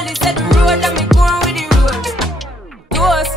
police said the road and me going with the road. Toast.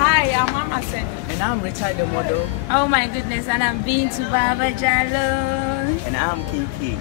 Hi, I'm Mama Sen. And I'm Richard the model. Oh my goodness, and I'm being to Baba Jalo. And I'm Kiki.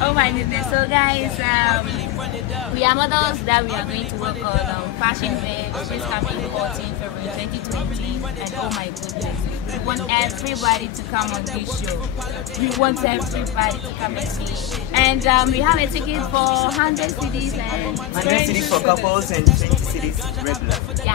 Oh my goodness. So guys, um, we are models that we are going to work on um, Fashion Wave, which is coming 14 February 2020. And oh my goodness, we want everybody to come on this show. We want everybody to come and see. And um, we have a ticket for 100 cedis and 100 cedis for couples and 20 cedis regular. Yeah.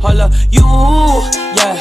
Holla, you, yeah,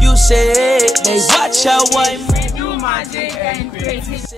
you say they watch our wife. We do magic and creativity.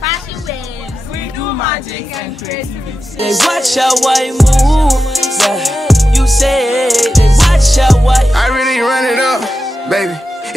Fashion waves. We do magic and creativity. They watch our wife move.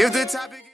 If the topic